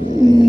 うん